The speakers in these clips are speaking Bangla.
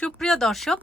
সুপ্রিয় দর্শক,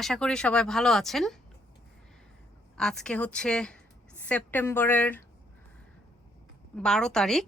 আশা করি সবাই ভালো আছেন। আজকে হচ্ছে সেপ্টেম্বরের বারো তারিখ।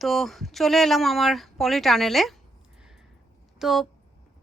তো চলে এলাম আমার পলি টানেলে তো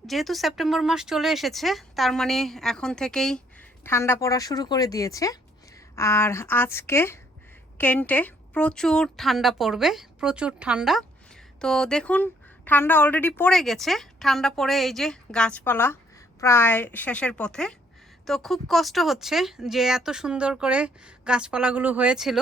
যেহেতু সেপ্টেম্বর মাস চলে এসেছে, তার মানে এখন থেকেই ঠান্ডা পড়া শুরু করে দিয়েছে। আর আজকে কেন্টে প্রচুর ঠান্ডা পড়বে, প্রচুর ঠান্ডা। তো দেখুন ঠান্ডা অলরেডি পড়ে গেছে। ঠান্ডা পড়ে এই যে গাছপালা প্রায় শেষের পথে। তো খুব কষ্ট হচ্ছে যে এত সুন্দর করে গাছপালাগুলো হয়েছিল,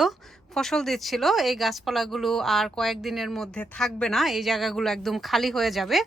ফসল দিচ্ছিল। এই গাছপালাগুলো আর কয়েকদিনের মধ্যে থাকবে না, এই জায়গাগুলো একদম খালি হয়ে যাবে।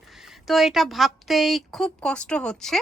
তো এটা ভাবতেই খুব কষ্ট হচ্ছে।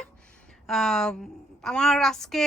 আমার আজকে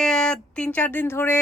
তিন চার দিন ধরে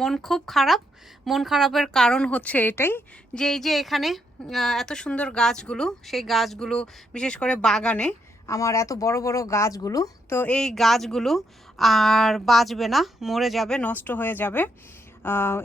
মন খুব খারাপ। মন খারাপের কারণ হচ্ছে এটাই যে, এই যে এখানে এত সুন্দর গাছগুলো, সেই গাছগুলো, বিশেষ করে বাগানে, আমার এত বড় বড় গাছগুলো, তো এই গাছগুলো আর বাঁচবে না, মরে যাবে, নষ্ট হয়ে যাবে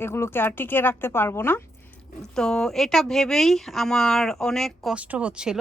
এগুলোকে আর টিকে রাখতে পারব না। তো এটা ভেবেই আমার অনেক কষ্ট হচ্ছিল।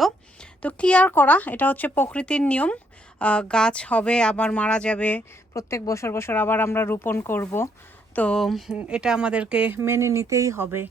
তো কি আর করা? এটা হচ্ছে প্রকৃতির নিয়ম। গাছ হবে, আবার মারা যাবে। প্রত্যেক বছর বছর আবার আমরা রোপণ করব। তো এটা আমাদেরকে মেনে নিতেই হবে।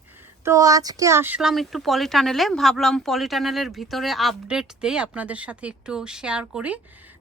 তো আজকে আসলাম একটু পলিটানেলে। ভাবলাম পলিটানেলের ভিতরে আপডেট দেই, আপনাদের সাথে একটু শেয়ার করি।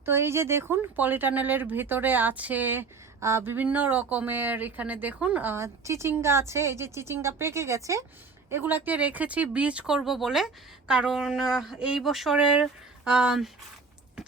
তো এই যে দেখুন, পলিটানেলের ভিতরে আছে বিভিন্ন রকমের এখানে দেখুন চিচিঙ্গা আছে। এই যে চিচিঙ্গা পেকে গেছে, এগুলাকে রেখেছি, বীজ করব বলে। কারণ এই বছরের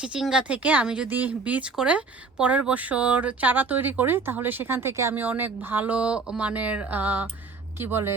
চিচিঙ্গা থেকে আমি যদি বীজ করে পরের বছর চারা তৈরি করি তাহলে সেখান থেকে আমি অনেক ভালো মানের কি বলে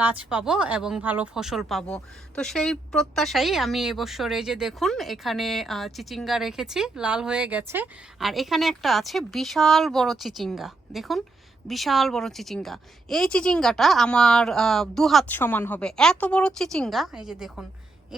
গাছ পাবো এবং ভালো ফসল পাবো। তো সেই প্রত্যাশাই আমি এবছর এই যে দেখুন এখানে চিচিঙ্গা রেখেছি লাল হয়ে গেছে। আর এখানে একটা আছে বিশাল বড় চিচিঙ্গা দেখুন বিশাল বড় চিচিঙ্গা। এই চিচিঙ্গাটা আমার আহ, দু হাত সমান হবে। এত বড় চিচিঙ্গা এই যে দেখুন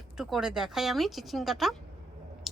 একটু করে দেখাই আমি চিচিঙ্গাটা।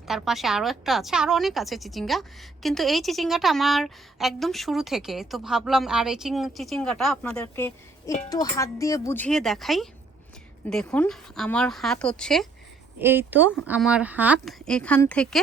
তার পাশে আরও একটা আছে আরও অনেক আছে চিচিঙ্গা। কিন্তু এই চিচিঙ্গাটা আমার একদম শুরু থেকে, তো ভাবলাম আর এই চিচিঙ্গাটা আপনাদেরকে একটু হাত দিয়ে বুঝিয়ে দেখাই। দেখুন, আমার হাত হচ্ছে এই তো আমার হাত, এখান থেকে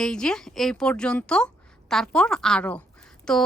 এই যে এই পর্যন্ত, তারপর আরও তো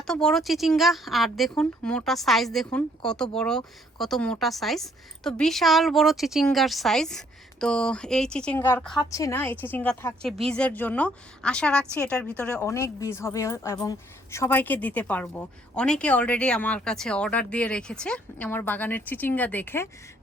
এত বড় চিচিঙ্গা, আর দেখুন, মোটা সাইজ দেখুন কত বড়, কত মোটা সাইজ তো বিশাল বড় চিচিঙ্গার সাইজ তো এই চিচিঙ্গার খাচ্ছি না, এই চিচিঙ্গা থাকছে বীজের জন্য। আশা রাখছি এটার ভিতরে অনেক বীজ হবে এবং সবাইকে দিতে পারব। অনেকে অলরেডি আমার কাছে অর্ডার দিয়ে রেখেছে, আমার বাগানের চিচিঙ্গা দেখে,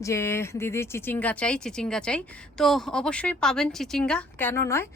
যে দিদি চিচিঙ্গা চাই চিচিঙ্গা চাই। তো অবশ্যই পাবেন চিচিঙ্গা, কেন নয়?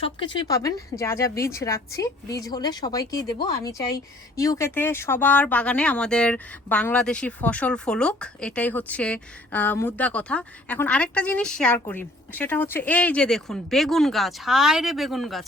সব কিছুই পাবেন, যা যা বীজ রাখছি, বীজ হলে সবাইকেই দেব। আমি চাই ইউকেতে সবার বাগানে আমাদের বাংলাদেশি ফসল ফলুক, এটাই হচ্ছে মুদ্রা কথা। এখন আরেকটা জিনিস শেয়ার করি। সেটা হচ্ছে এই যে দেখুন, বেগুন গাছ। হায় রে বেগুন গাছ।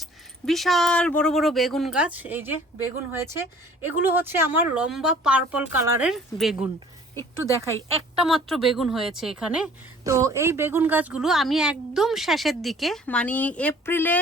বিশাল বড় বড় বেগুন গাছ। এই যে বেগুন হয়েছে। এগুলো হচ্ছে আমার লম্বা পার্পল কালারের বেগুন। একটু দেখাই। একটা মাত্র বেগুন হয়েছে এখানে। তো এই বেগুন গাছগুলো আমি একদম শেষের দিকে মানে এপ্রিলে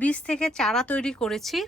বীজ থেকে চারা তৈরি করেছি।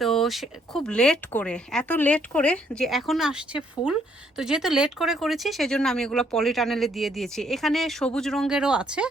তো খুব লেট করে, এত লেট করে যে এখন আসছে ফুল। তো যেহেতু লেট করে করেছি, সেজন্য আমি এগুলো পলিটানেলে দিয়ে দিয়েছি। এখানে সবুজ রঙেরও আছে,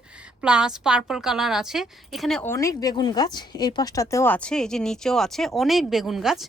প্লাস পার্পল কালার আছে। এখানে অনেক বেগুন গাছ, এই পাশটাতেও আছে, এই যে নিচেও আছে অনেক বেগুন গাছ।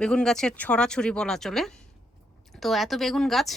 বেগুন গাছের ছড়াছড়ি বলা চলে। তো এত বেগুন গাছ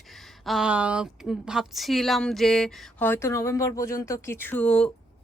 ভাবছিলাম যে হয়তো নভেম্বর পর্যন্ত কিছু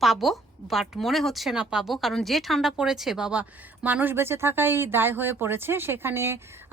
পাবো বাট মনে হচ্ছে না পাবো, কারণ যে ঠান্ডা পড়েছে, বাবা, মানুষ বেঁচে থাকাই দায় হয়ে পড়েছে, সেখানে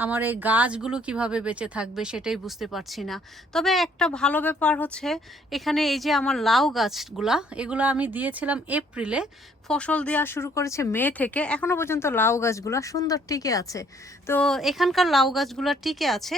আমার এই গাছগুলো কীভাবে বেঁচে থাকবে সেটাই বুঝতে পারছি না। তবে একটা ভালো ব্যাপার হচ্ছে, এখানে এই যে আমার লাউ গাছগুলা, এগুলো আমি দিয়েছিলাম এপ্রিলে, ফসল দেওয়া শুরু করেছে মে থেকে, এখনও পর্যন্ত লাউ গাছগুলা সুন্দর টিকে আছে। তো এখানকার লাউ গাছগুলা টিকে আছে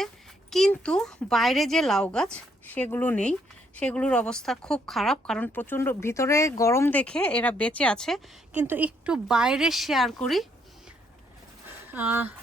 কিন্তু বাইরে যে লাউ গাছ, সেগুলো নেই। সেগুলোর অবস্থা খুব খারাপ, কারণ প্রচণ্ড ভিতরে গরম দেখে এরা বেঁচে আছে। কিন্তু একটু বাইরে শেয়ার করি।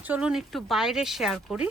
চলুন একটু বাইরে শেয়ার করি।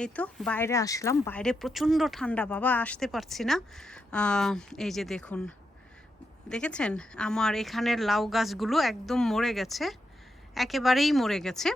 এই তো বাইরে আসলাম। বাইরে প্রচণ্ড ঠান্ডা, বাবা, আসতে পারছি না। এই যে দেখুন। দেখেছেন? আমার এখানের লাউ গাছগুলো একদম মরে গেছে। একেবারেই মরে গেছে।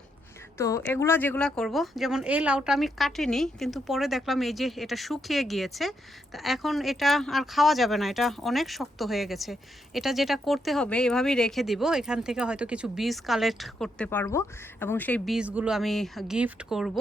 তো এগুলা যেগুলা করব, যেমন এই লাউটা আমি কাটিনি, কিন্তু পরে দেখলাম এই যে এটা শুকিয়ে গিয়েছে, তা এখন এটা আর খাওয়া যাবে না, এটা অনেক শক্ত হয়ে গেছে। এটা যেটা করতে হবে, এভাবেই রেখে দিব, এখান থেকে হয়তো কিছু বীজ কালেক্ট করতে পারব, এবং সেই বীজগুলো আমি গিফট করব।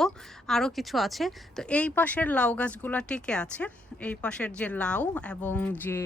আরও কিছু আছে, তো এই পাশের লাউ গাছগুলো টিকে আছে, এই পাশের যে লাউ এবং যে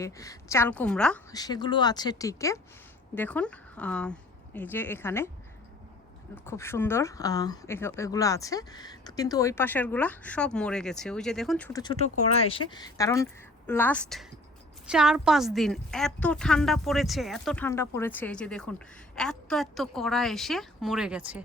চাল কুমড়া, সেগুলো আছে টিকে। দেখুন এই যে এখানে খুব সুন্দর এগুলো আছে। তো কিন্তু ওই পাশেরগুলা সব মরে গেছে। ওই যে দেখুন ছোট ছোট কড়া এসে, কারণ লাস্ট চার পাঁচ দিন এত ঠান্ডা পড়েছে, এত ঠান্ডা পড়েছে। এই যে দেখুন, এত এত কড়া এসে মরে গেছে।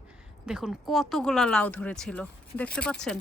দেখুন কতগুলা লাউ ধরেছিল, দেখতে পাচ্ছেন?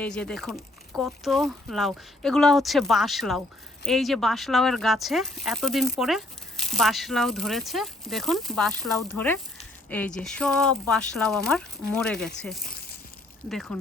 এই যে দেখুন কত লাউ। এগুলো হচ্ছে বাঁশ লাউ। এই যে বাঁশ লাউয়ের গাছে এতদিন পরে বাঁশ লাউ ধরেছে। দেখুন বাঁশ লাউ ধরে এই যে সব বাসলাও আমার মরে গেছে। দেখুন,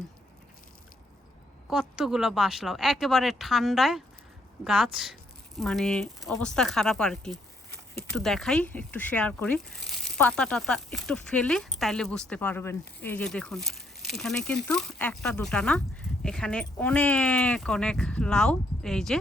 কতগুলো বাসলাও। একেবারে ঠান্ডায় গাছ মানে অবস্থা খারাপ আর কি। একটু দেখাই, একটু শেয়ার করি। পাতা টাতা একটু ফেলে, তাইলে বুঝতে পারবেন। এই যে দেখুন, এখানে কিন্তু একটা দুটা না, এখানে অনেক অনেক লাউ এই যে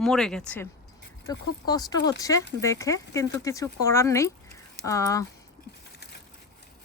মরে গেছে। তো খুব কষ্ট হচ্ছে দেখে, কিন্তু কিছু করার নেই।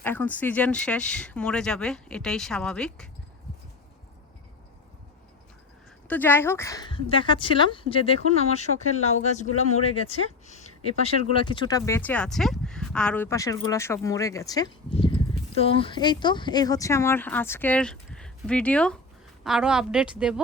এখন সিজন শেষ, মরে যাবে, এটাই স্বাভাবিক। তো যাই হোক, দেখাচ্ছিলাম যে দেখুন আমার শখের লাউ গাছগুলো মরে গেছে। এই পাশেরগুলো কিছুটা বেঁচে আছে, আর ওই পাশেরগুলো সব মরে গেছে। তো এই তো, এই হচ্ছে আমার আজকের ভিডিও। আরও আপডেট দেব।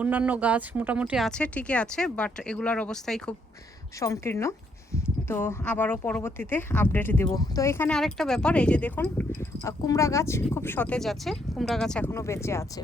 অন্যান্য গাছ মোটামুটি আছে, ঠিকই আছে, বাট এগুলার অবস্থাই খুব সংকীর্ণ। তো আবারও পরবর্তীতে আপডেট দেব। তো এখানে আরেকটা ব্যাপার, এই যে দেখুন কুমড়া গাছ খুব সতেজ আছে, কুমড়া গাছ এখনও বেঁচে আছে।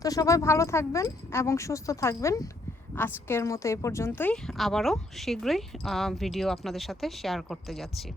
তো সবাই ভালো থাকবেন এবং সুস্থ থাকবেন। আজকের মতো এ পর্যন্তই, আবারও শীঘ্রই ভিডিও আপনাদের সাথে শেয়ার করতে যাচ্ছি।